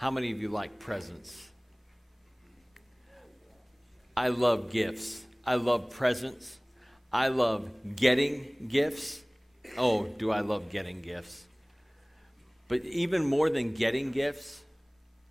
How many of you like presents? I love gifts. I love presents. I love getting gifts. Oh, do I love getting gifts? But even more than getting gifts,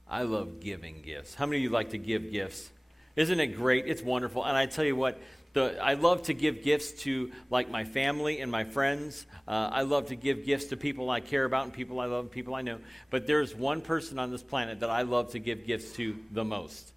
I love giving gifts. How many of you like to give gifts? Isn't it great? It's wonderful. And I tell you what, the, I love to give gifts to like my family and my friends. Uh, I love to give gifts to people I care about and people I love and people I know. But there's one person on this planet that I love to give gifts to the most,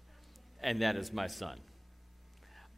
and that is my son.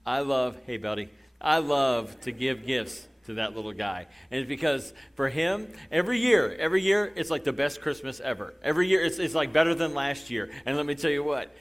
I love, hey, buddy, I love to give gifts to that little guy. And it's because for him, every year, every year, it's like the best Christmas ever. Every year, it's, it's like better than last year. And let me tell you what,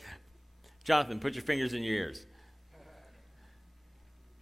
Jonathan, put your fingers in your ears.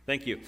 Thank you.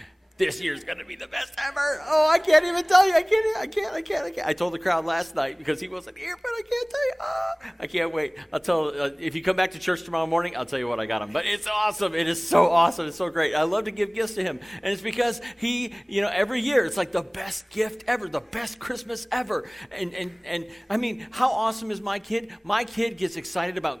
This year's going to be the best ever. Oh, I can't even tell you. I can't. I can't. I can't. I can't. I told the crowd last night because he wasn't here, but I can't tell you. Oh, I can't wait. I'll tell. Uh, if you come back to church tomorrow morning, I'll tell you what I got him. But it's awesome. It is so awesome. It's so great. I love to give gifts to him, and it's because he, you know, every year it's like the best gift ever, the best Christmas ever. And and and I mean, how awesome is my kid? My kid gets excited about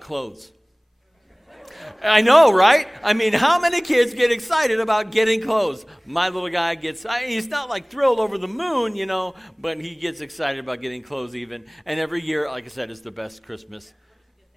clothes. I know, right? I mean, how many kids get excited about getting clothes? My little guy gets, I, he's not like thrilled over the moon, you know, but he gets excited about getting clothes even. And every year, like I said, is the best Christmas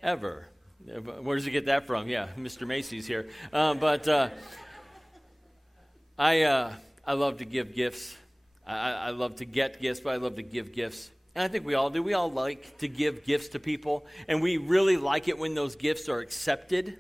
ever. Where does he get that from? Yeah, Mr. Macy's here. Um, but uh, I, uh, I love to give gifts. I, I love to get gifts, but I love to give gifts. And I think we all do. We all like to give gifts to people, and we really like it when those gifts are accepted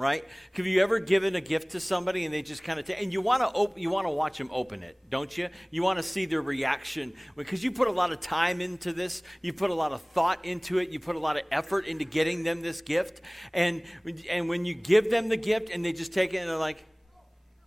right? Have you ever given a gift to somebody and they just kind of t- and you want to op- you want to watch them open it don't you? You want to see their reaction because you put a lot of time into this you put a lot of thought into it you put a lot of effort into getting them this gift and and when you give them the gift and they just take it and they're like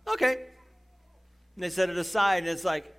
okay. And they set it aside and it's like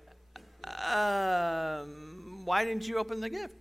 um, why didn't you open the gift?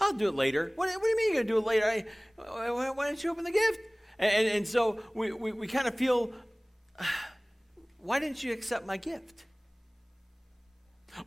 I'll do it later. What, what do you mean you're to do it later? I, why, why didn't you open the gift and, and, so we, we, we kind of feel, why didn't you accept my gift?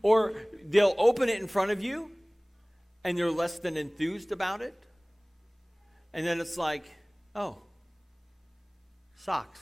Or they'll open it in front of you and they're less than enthused about it. And then it's like, oh, socks.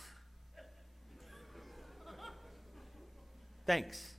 Thanks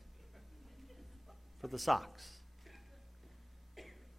for the socks.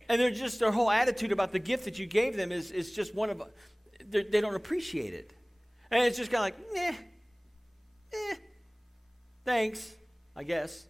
And they're just their whole attitude about the gift that you gave them is, is just one of they don't appreciate it. And it's just kind of like, eh, eh, thanks, I guess.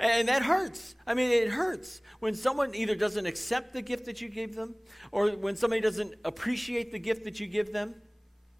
And that hurts. I mean, it hurts when someone either doesn't accept the gift that you give them or when somebody doesn't appreciate the gift that you give them.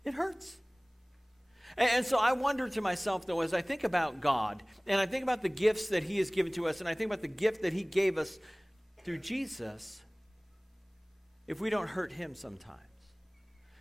It hurts. And, so I wonder to myself, though, as I think about God and I think about the gifts that He has given to us and I think about the gift that He gave us through Jesus, if we don't hurt Him sometimes.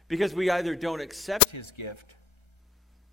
Because we either don't accept his gift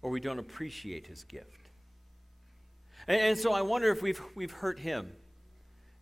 or we don't appreciate his gift. And, and, so I wonder if we've, we've hurt him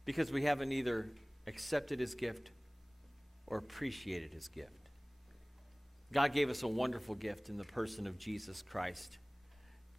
because we haven't either accepted his gift or appreciated his gift. God gave us a wonderful gift in the person of Jesus Christ.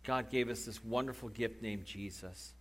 God gave us this wonderful gift named Jesus.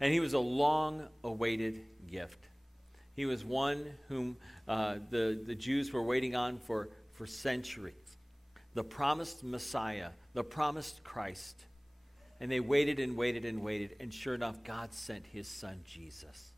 And he was a long awaited gift. He was one whom uh, the, the Jews were waiting on for for centuries. The promised Messiah, the promised Christ. And they waited and waited and waited, and sure enough, God sent his son Jesus.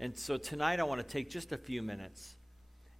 And so tonight I want to take just a few minutes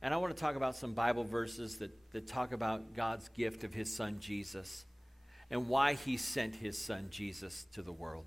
and I want to talk about some Bible verses that, that talk about God's gift of his son Jesus and why he sent his son Jesus to the world.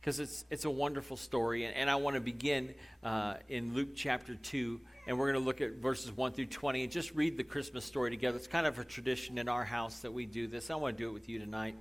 Because it's, it's a wonderful story. And, and I want to begin uh, in Luke chapter 2 and we're going to look at verses 1 through 20 and just read the Christmas story together. It's kind of a tradition in our house that we do this. I want to do it with you tonight.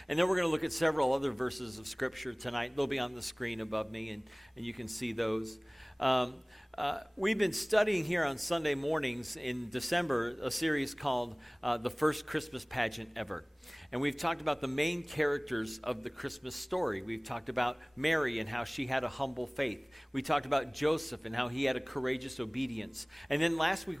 And then we're going to look at several other verses of Scripture tonight. They'll be on the screen above me, and, and you can see those. Um, uh, we've been studying here on Sunday mornings in December a series called uh, The First Christmas Pageant Ever. And we've talked about the main characters of the Christmas story. We've talked about Mary and how she had a humble faith. We talked about Joseph and how he had a courageous obedience. And then last week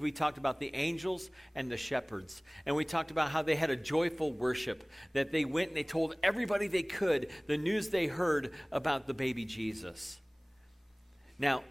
we talked about the angels and the shepherds. And we talked about how they had a joyful worship, that they went and they told everybody they could the news they heard about the baby Jesus. Now,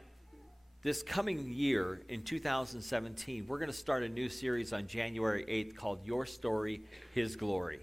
this coming year in 2017, we're going to start a new series on January 8th called Your Story, His Glory.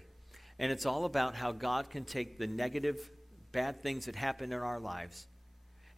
And it's all about how God can take the negative, bad things that happen in our lives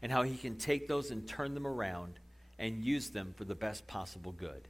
and how He can take those and turn them around and use them for the best possible good.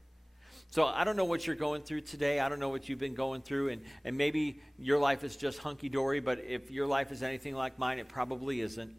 So I don't know what you're going through today. I don't know what you've been going through. And, and maybe your life is just hunky dory, but if your life is anything like mine, it probably isn't.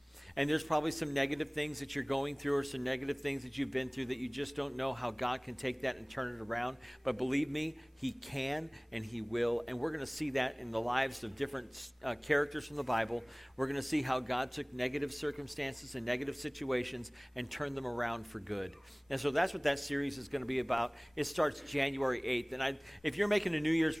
And there's probably some negative things that you're going through or some negative things that you've been through that you just don't know how God can take that and turn it around. But believe me, He can and He will. And we're going to see that in the lives of different uh, characters from the Bible. We're going to see how God took negative circumstances and negative situations and turned them around for good. And so that's what that series is going to be about. It starts January 8th. And I, if you're making a New Year's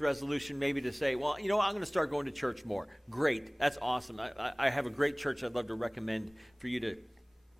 resolution, maybe to say, well, you know, I'm going to start going to church more. Great. That's awesome. I, I have a great church I'd love to recommend for you to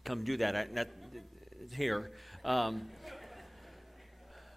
come do that. I, that here. Um,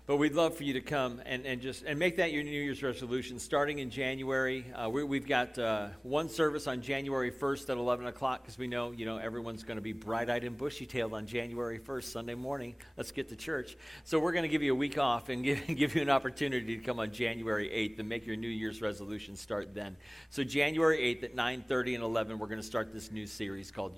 but we'd love for you to come and, and just and make that your New Year's resolution starting in January. Uh, we, have got uh, one service on January 1st at 11 o'clock because we know you know everyone's going to be bright-eyed and bushy-tailed on January 1st, Sunday morning. Let's get to church. So we're going to give you a week off and give, give you an opportunity to come on January 8th and make your New Year's resolution start then. So January 8th at 9:30 and 11, we're going to start this new series called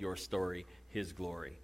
Your Story, His Glory.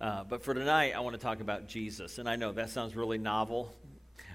Uh, but for tonight, I want to talk about Jesus. And I know that sounds really novel.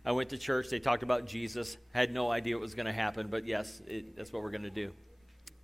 I went to church, they talked about Jesus, had no idea what was going to happen, but yes, it, that's what we're going to do.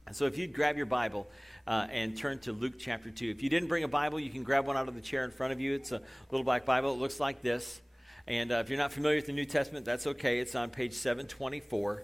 And so if you'd grab your Bible uh, and turn to Luke chapter 2. If you didn't bring a Bible, you can grab one out of the chair in front of you. It's a little black Bible. It looks like this. And uh, if you're not familiar with the New Testament, that's okay. It's on page 724.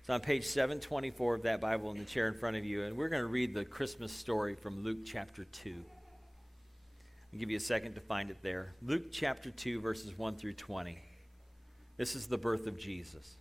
It's on page 724 of that Bible in the chair in front of you. And we're going to read the Christmas story from Luke chapter 2. I'll give you a second to find it there. Luke chapter 2, verses 1 through 20. This is the birth of Jesus.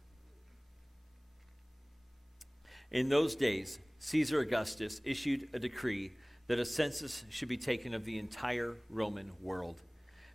In those days, Caesar Augustus issued a decree that a census should be taken of the entire Roman world.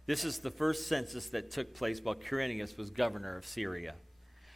This is the first census that took place while Quirinius was governor of Syria.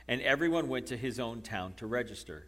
And everyone went to his own town to register.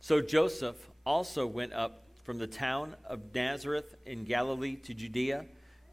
So Joseph also went up from the town of Nazareth in Galilee to Judea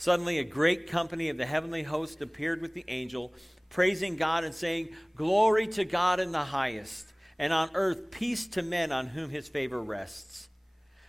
Suddenly, a great company of the heavenly host appeared with the angel, praising God and saying, Glory to God in the highest and on earth peace to men on whom his favor rests.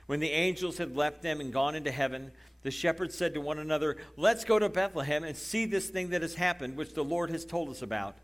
When the angels had left them and gone into heaven, the shepherds said to one another, Let's go to Bethlehem and see this thing that has happened, which the Lord has told us about.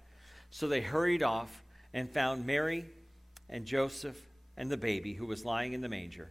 So they hurried off and found Mary and Joseph and the baby who was lying in the manger.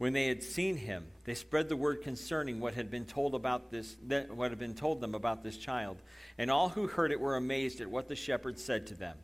When they had seen him, they spread the word concerning what had been told about this what had been told them about this child. And all who heard it were amazed at what the shepherds said to them.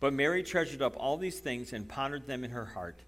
But Mary treasured up all these things and pondered them in her heart.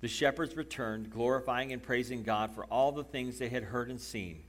The shepherds returned, glorifying and praising God for all the things they had heard and seen,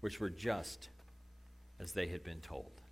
which were just as they had been told.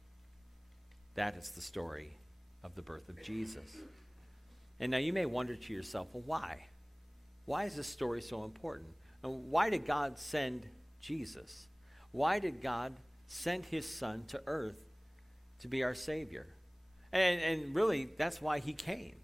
That is the story of the birth of Jesus. And now you may wonder to yourself, well, why? Why is this story so important? And why did God send Jesus? Why did God send his son to earth to be our Savior? And, and really, that's why he came.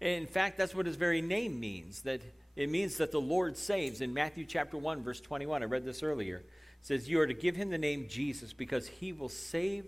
In fact, that's what his very name means. That it means that the Lord saves. In Matthew chapter 1, verse 21, I read this earlier. It says, You are to give him the name Jesus because he will save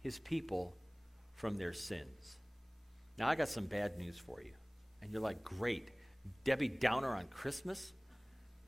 his people from their sins. Now, I got some bad news for you. And you're like, Great. Debbie Downer on Christmas?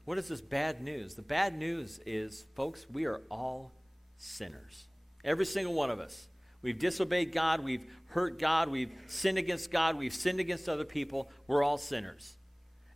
What is this bad news? The bad news is, folks, we are all sinners. Every single one of us. We've disobeyed God, we've hurt God, we've sinned against God, we've sinned against other people. We're all sinners.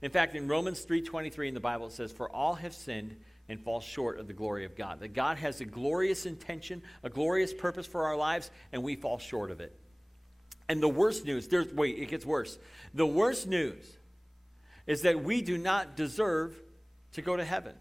In fact, in Romans 3:23 in the Bible it says for all have sinned and fall short of the glory of God. That God has a glorious intention, a glorious purpose for our lives and we fall short of it. And the worst news, there's wait, it gets worse. The worst news is that we do not deserve to go to heaven.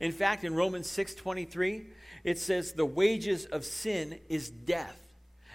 In fact, in Romans 6:23, it says the wages of sin is death.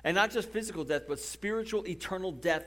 And not just physical death, but spiritual eternal death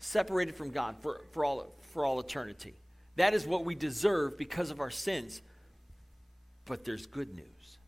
separated from God for, for, all, for all eternity. That is what we deserve because of our sins. But there's good news.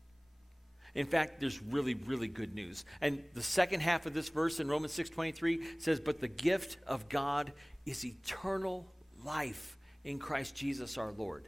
In fact, there's really, really good news. And the second half of this verse in Romans 6:23 says, "But the gift of God is eternal life in Christ Jesus our Lord."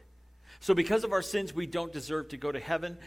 So because of our sins, we don't deserve to go to heaven,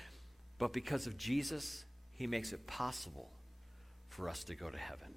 but because of Jesus, he makes it possible for us to go to heaven.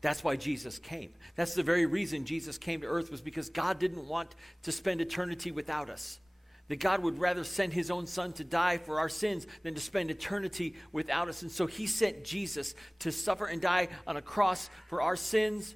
That's why Jesus came. That's the very reason Jesus came to earth was because God didn't want to spend eternity without us. That God would rather send his own son to die for our sins than to spend eternity without us. And so he sent Jesus to suffer and die on a cross for our sins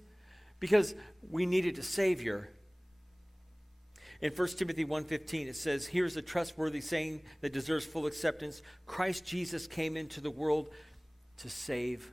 because we needed a savior in 1 Timothy 1:15 it says, "Here's a trustworthy saying that deserves full acceptance. Christ Jesus came into the world to save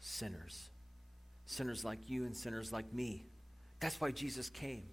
sinners. Sinners like you and sinners like me. That's why Jesus came.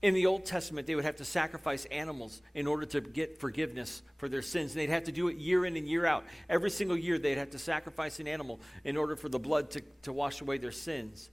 In the Old Testament, they would have to sacrifice animals in order to get forgiveness for their sins. And they'd have to do it year in and year out. Every single year, they'd have to sacrifice an animal in order for the blood to, to wash away their sins.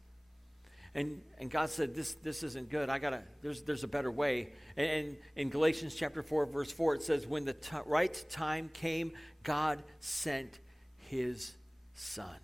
And, and God said, this, this isn't good. I gotta, there's, there's a better way. And, and in Galatians chapter 4, verse 4, it says, When the t- right time came, God sent his son.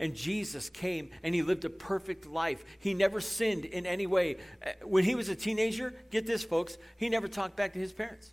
And Jesus came and he lived a perfect life. He never sinned in any way. Uh, when he was a teenager, get this, folks, he never talked back to his parents.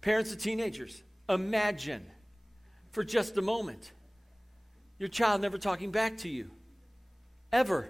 Parents of teenagers, imagine for just a moment your child never talking back to you. Ever.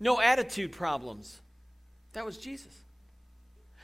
No attitude problems. That was Jesus.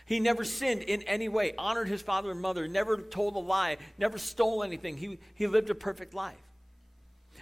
He never sinned in any way, honored his father and mother, never told a lie, never stole anything. He, he lived a perfect life.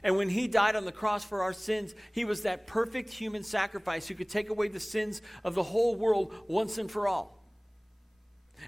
And when he died on the cross for our sins, he was that perfect human sacrifice who could take away the sins of the whole world once and for all.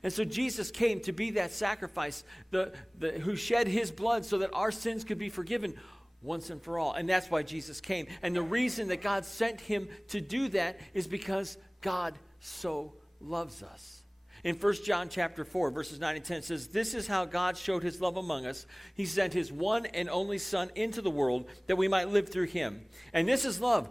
And so Jesus came to be that sacrifice, the, the, who shed his blood so that our sins could be forgiven once and for all. And that's why Jesus came. And the reason that God sent him to do that is because God so loves us. In 1 John chapter 4, verses 9 and 10, says, This is how God showed his love among us. He sent his one and only Son into the world that we might live through him. And this is love,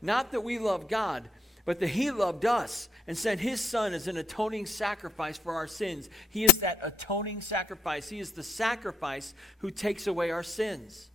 not that we love God, but that he loved us and sent his Son as an atoning sacrifice for our sins. He is that atoning sacrifice. He is the sacrifice who takes away our sins.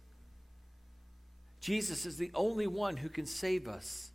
Jesus is the only one who can save us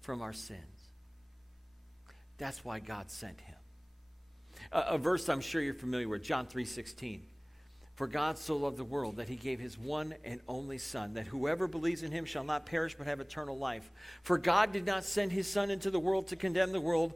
from our sins. That's why God sent him. A, a verse I'm sure you're familiar with, John 3:16. For God so loved the world that he gave his one and only Son, that whoever believes in him shall not perish but have eternal life. For God did not send his Son into the world to condemn the world,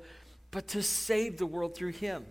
but to save the world through him.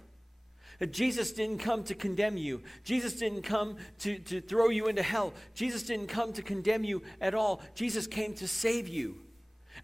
Jesus didn't come to condemn you. Jesus didn't come to, to throw you into hell. Jesus didn't come to condemn you at all. Jesus came to save you.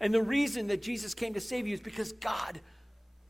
And the reason that Jesus came to save you is because God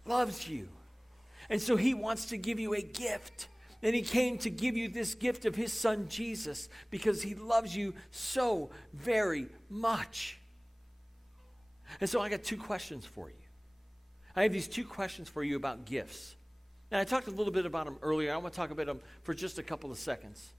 loves you. And so he wants to give you a gift. And he came to give you this gift of his son Jesus because he loves you so very much. And so I got two questions for you. I have these two questions for you about gifts. And I talked a little bit about them earlier. I want to talk about them for just a couple of seconds.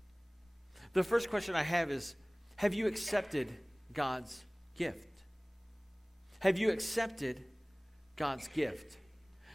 The first question I have is Have you accepted God's gift? Have you accepted God's gift?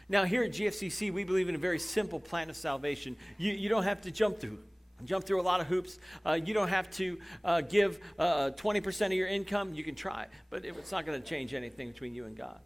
Now, here at GFCC, we believe in a very simple plan of salvation. You, you don't have to jump through jump through a lot of hoops. Uh, you don't have to uh, give uh, 20% of your income. You can try, but it's not going to change anything between you and God.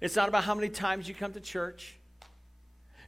It's not about how many times you come to church.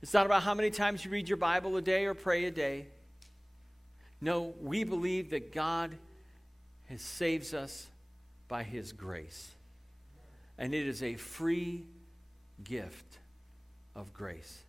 It's not about how many times you read your Bible a day or pray a day. No, we believe that God has saves us by his grace. And it is a free gift of grace.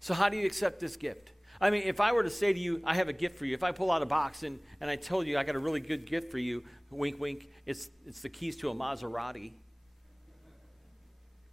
So, how do you accept this gift? I mean, if I were to say to you, I have a gift for you, if I pull out a box and, and I told you I got a really good gift for you, wink, wink, it's, it's the keys to a Maserati.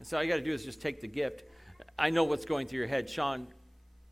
And so all you got to do is just take the gift. I know what's going through your head. Sean,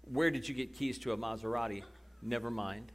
where did you get keys to a Maserati? Never mind.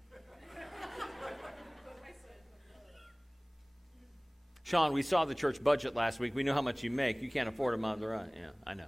Sean, we saw the church budget last week. We know how much you make. You can't afford a Maserati. Yeah, I know.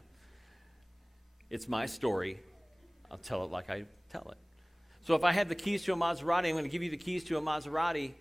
It's my story. I'll tell it like I tell it. So if I have the keys to a Maserati, I'm going to give you the keys to a Maserati.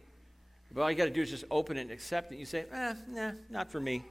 But all you got to do is just open it and accept it. You say, eh, nah, not for me.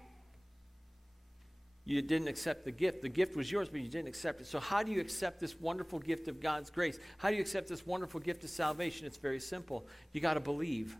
You didn't accept the gift. The gift was yours, but you didn't accept it. So, how do you accept this wonderful gift of God's grace? How do you accept this wonderful gift of salvation? It's very simple. You got to believe.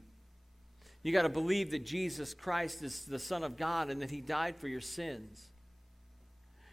You got to believe that Jesus Christ is the Son of God and that He died for your sins.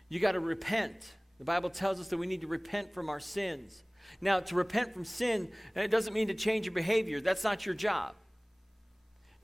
You got to repent. The Bible tells us that we need to repent from our sins. Now, to repent from sin, it doesn't mean to change your behavior. That's not your job.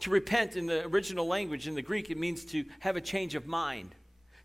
To repent in the original language, in the Greek, it means to have a change of mind.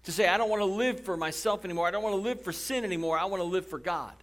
To say, I don't want to live for myself anymore. I don't want to live for sin anymore. I want to live for God.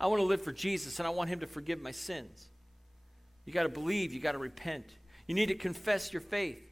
I want to live for Jesus, and I want Him to forgive my sins. You got to believe, you got to repent. You need to confess your faith.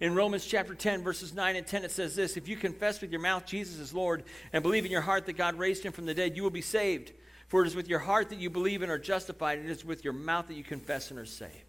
In Romans chapter 10, verses 9 and 10, it says this If you confess with your mouth Jesus is Lord and believe in your heart that God raised him from the dead, you will be saved. For it is with your heart that you believe and are justified, and it is with your mouth that you confess and are saved.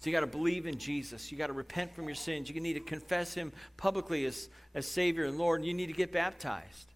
So you got to believe in Jesus. You got to repent from your sins. You need to confess him publicly as, as Savior and Lord, you need to get baptized.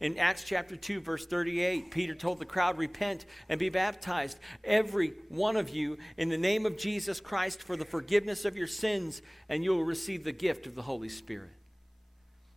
In Acts chapter 2, verse 38, Peter told the crowd, Repent and be baptized, every one of you, in the name of Jesus Christ for the forgiveness of your sins, and you will receive the gift of the Holy Spirit.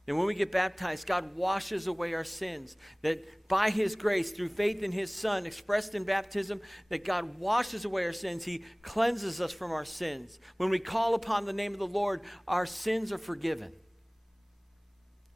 And when we get baptized, God washes away our sins. That by His grace, through faith in His Son, expressed in baptism, that God washes away our sins. He cleanses us from our sins. When we call upon the name of the Lord, our sins are forgiven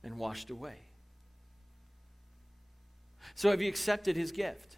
and washed away. So have you accepted his gift?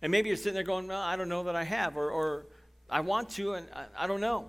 And maybe you're sitting there going, well, I don't know that I have, or, or I want to, and I, I don't know.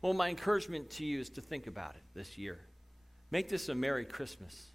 Well, my encouragement to you is to think about it this year. Make this a Merry Christmas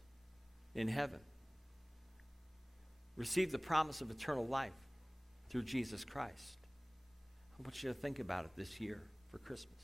in heaven. Receive the promise of eternal life through Jesus Christ. I want you to think about it this year for Christmas.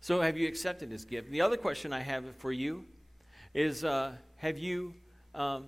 So, have you accepted his gift? The other question I have for you is uh, Have you um,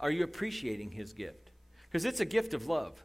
are you appreciating his gift? Because it's a gift of love.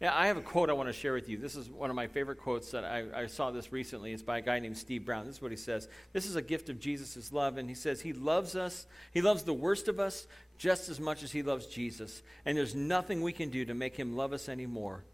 Yeah, I have a quote I want to share with you. This is one of my favorite quotes that I, I saw this recently. It's by a guy named Steve Brown. This is what he says. This is a gift of Jesus' love. And he says, He loves us. He loves the worst of us just as much as he loves Jesus. And there's nothing we can do to make him love us any more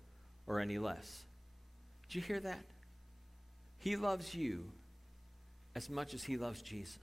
or any less. Did you hear that? He loves you as much as he loves Jesus.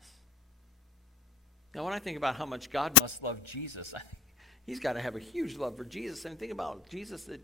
Now, when I think about how much God must love Jesus, I think he's got to have a huge love for Jesus. Mean, think about Jesus that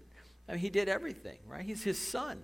I mean, he did everything, right? He's his son.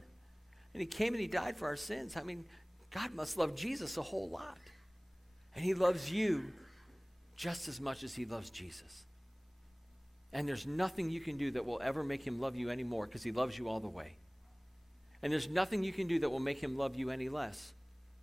And he came and he died for our sins. I mean, God must love Jesus a whole lot. And he loves you just as much as he loves Jesus. And there's nothing you can do that will ever make him love you anymore because he loves you all the way. And there's nothing you can do that will make him love you any less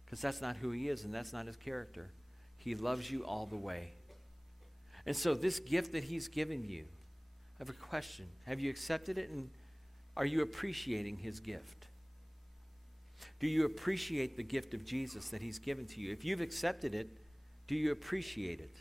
because that's not who he is and that's not his character. He loves you all the way. And so, this gift that He's given you, I have a question. Have you accepted it and are you appreciating His gift? Do you appreciate the gift of Jesus that He's given to you? If you've accepted it, do you appreciate it?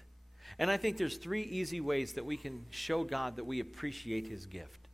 And I think there's three easy ways that we can show God that we appreciate His gift.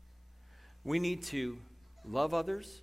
We need to love others,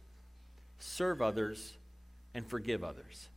serve others, and forgive others.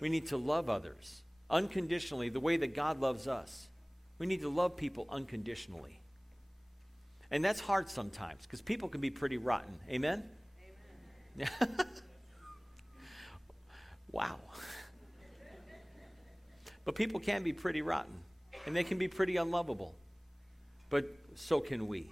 We need to love others unconditionally the way that God loves us. We need to love people unconditionally. And that's hard sometimes because people can be pretty rotten. Amen? Amen. wow. but people can be pretty rotten and they can be pretty unlovable. But so can we.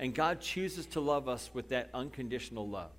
And God chooses to love us with that unconditional love.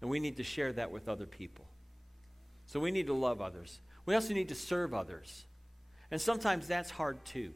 And we need to share that with other people. So we need to love others. We also need to serve others. And sometimes that's hard too,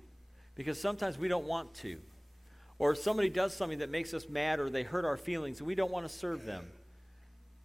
because sometimes we don't want to. Or somebody does something that makes us mad or they hurt our feelings and we don't want to serve them.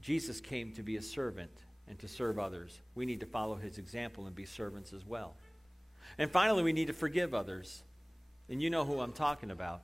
Jesus came to be a servant and to serve others. We need to follow his example and be servants as well. And finally, we need to forgive others. And you know who I'm talking about.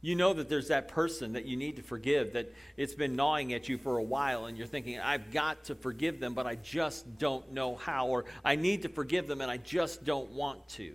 You know that there's that person that you need to forgive, that it's been gnawing at you for a while, and you're thinking, I've got to forgive them, but I just don't know how, or I need to forgive them and I just don't want to.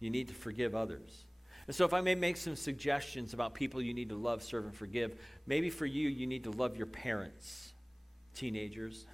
You need to forgive others. And so, if I may make some suggestions about people you need to love, serve, and forgive, maybe for you, you need to love your parents, teenagers.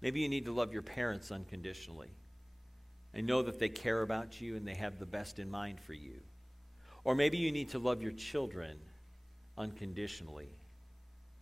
Maybe you need to love your parents unconditionally and know that they care about you and they have the best in mind for you. Or maybe you need to love your children unconditionally,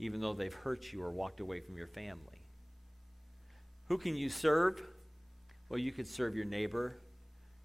even though they've hurt you or walked away from your family. Who can you serve? Well, you could serve your neighbor.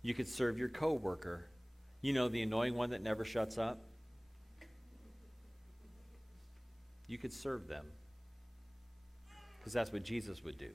You could serve your coworker. You know, the annoying one that never shuts up? You could serve them because that's what Jesus would do.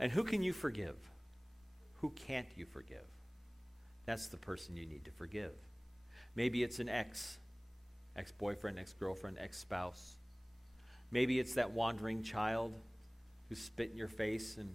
And who can you forgive? Who can't you forgive? That's the person you need to forgive. Maybe it's an ex, ex boyfriend, ex girlfriend, ex spouse. Maybe it's that wandering child who spit in your face and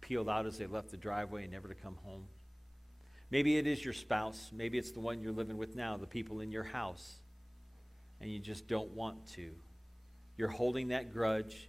peeled out as they left the driveway and never to come home. Maybe it is your spouse. Maybe it's the one you're living with now, the people in your house, and you just don't want to. You're holding that grudge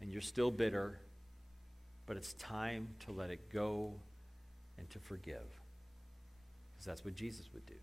and you're still bitter, but it's time to let it go and to forgive. Because that's what Jesus would do.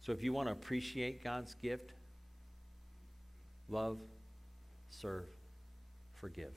So if you want to appreciate God's gift, love, serve, forgive.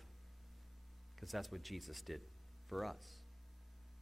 Because that's what Jesus did for us.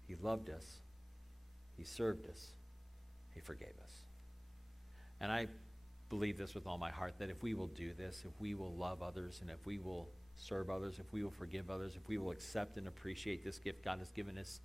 He loved us he served us. He forgave us. And I believe this with all my heart that if we will do this, if we will love others, and if we will serve others, if we will forgive others, if we will accept and appreciate this gift God has given us,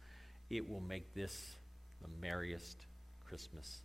it will make this the merriest Christmas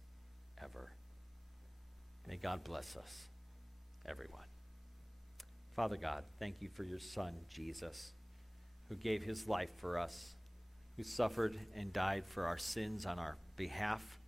ever. May God bless us, everyone. Father God, thank you for your Son, Jesus, who gave his life for us who suffered and died for our sins on our behalf,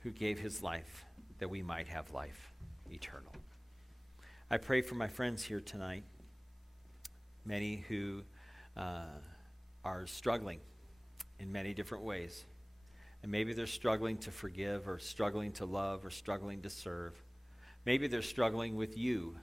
who gave his life that we might have life eternal. I pray for my friends here tonight, many who uh, are struggling in many different ways. And maybe they're struggling to forgive, or struggling to love, or struggling to serve. Maybe they're struggling with you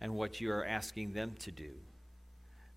and what you are asking them to do.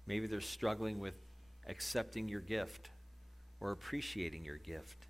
Maybe they're struggling with accepting your gift or appreciating your gift.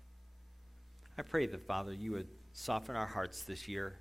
I pray that, Father, you would soften our hearts this year,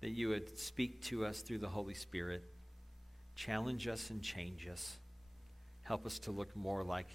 that you would speak to us through the Holy Spirit, challenge us and change us. Help us to look more like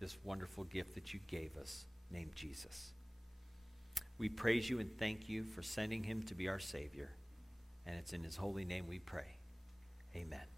this wonderful gift that you gave us, named Jesus. We praise you and thank you for sending him to be our Savior. And it's in his holy name we pray. Amen.